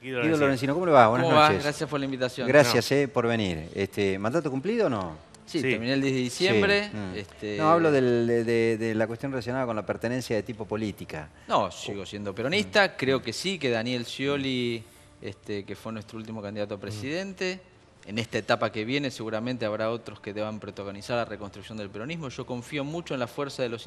Guido Guido Lorenzino. Lorenzino, ¿cómo le va? Buenas ¿Cómo va? noches. Gracias por la invitación. Gracias eh, por venir. Este, ¿Mandato cumplido o no? Sí, Sí. terminé el 10 de diciembre. Sí, mm. este, No, hablo del- de, de- de la cuestión relacionada con la pertenencia de tipo política. No, sigo siendo peronista. Creo que sí, que Daniel Scioli, este, que fue nuestro último candidato a presidente, en esta etapa que viene seguramente habrá otros que deban protagonizar la reconstrucción del peronismo. Yo confío mucho en la fuerza de los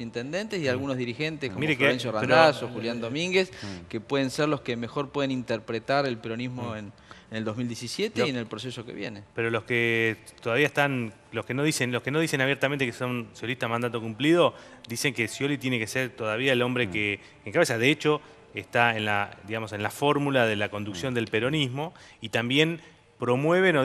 intendentes y algunos dirigentes como Mire que- Florencio pero- Randazzo, Julián Domínguez, que pueden ser los que mejor pueden interpretar el peronismo en, en el 2017 Lo- y en el proceso que viene. Pero los que todavía están, los que no dicen, los que no dicen abiertamente que son ciolistas mandato cumplido, dicen que Scioli tiene que ser todavía el hombre que encabeza. De hecho, está en la, digamos, en la fórmula de la conducción del peronismo y también promueven o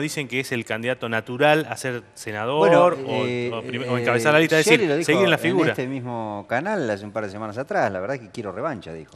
dicen que es el candidato natural a ser senador o, eh, o eh, encabezar la lista, es decir, seguir en la figura. En este mismo canal hace un par de semanas atrás, la verdad es que quiero revancha, dijo.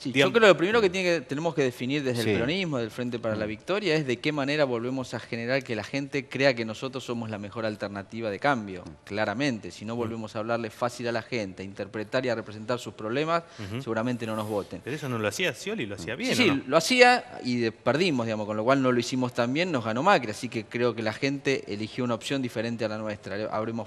Sí, yo creo que lo primero que, tiene que tenemos que definir desde Sí. el peronismo, del Frente para la Victoria, es de qué manera volvemos a generar que la gente crea que nosotros somos la mejor alternativa de cambio. Claramente, si no volvemos a hablarle fácil a la gente, a interpretar y a representar sus problemas, seguramente no nos voten. Pero eso no lo hacía Scioli, lo hacía bien. sí, ¿o sí, no? lo hacía y perdimos, digamos, con lo cual no lo hicimos tan bien, nos ganó Macri, así que creo que la gente eligió una opción diferente a la nuestra. Habremos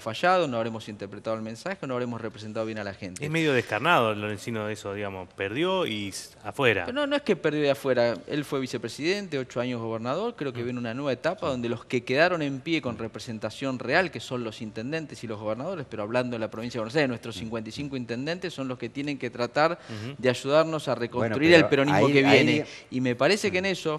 fallado, no habremos interpretado el mensaje, no habremos representado bien a la gente. Es medio descarnado Lorenzino de eso, digamos, perdió y afuera. Pero no, no es que perdió de afuera. Él fue vicepresidente, ocho años gobernador. Creo que Mm. viene una nueva etapa donde los que quedaron en pie con representación real, que son los intendentes y los gobernadores, pero hablando de la provincia de Buenos Aires, Mm. nuestros 55 intendentes son los que tienen que tratar de ayudarnos a reconstruir el peronismo ahí- que ahí- viene. Y me parece que en eso,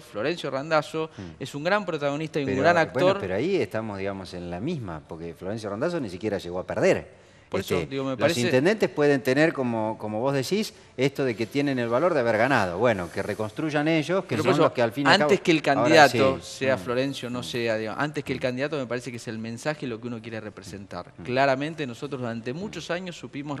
Florencio Randazzo es un gran protagonista y un Pero, gran bueno, actor. pero ahí estamos, digamos, en la misma, porque Florencio Randazzo ni siquiera llegó a perder. Por eso, digo, me los intendentes pueden tener, como, como vos decís, esto de que tienen el valor de haber ganado. Bueno, que reconstruyan ellos, que Pero son eso, los que al fin y al antes cabo- que el Ahora candidato, sí, sea mm. Florencio o no sea, digamos, antes que el candidato me parece que es el mensaje lo que uno quiere representar. Mm. Claramente nosotros durante muchos años supimos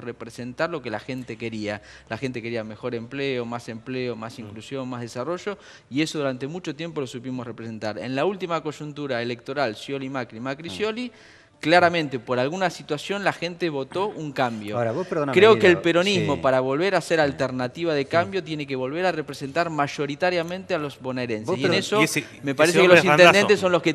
representar lo que la gente quería. La gente quería mejor empleo, más empleo, Mm. más inclusión, más desarrollo y eso durante mucho tiempo lo supimos representar. En la última coyuntura electoral, Scioli Macri, Mm. Macri Scioli, claramente por alguna situación la gente votó un cambio. Ahora, vos perdóname, Creo que el peronismo sí. para volver a ser alternativa de cambio tiene que volver a representar mayoritariamente a los bonaerenses. Vos Y en eso y ese- me parece que los intendentes son los que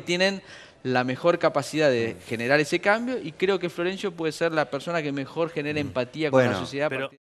tienen la mejor capacidad de generar ese cambio y creo que Florencio puede ser la persona que mejor genera empatía con la sociedad. pero-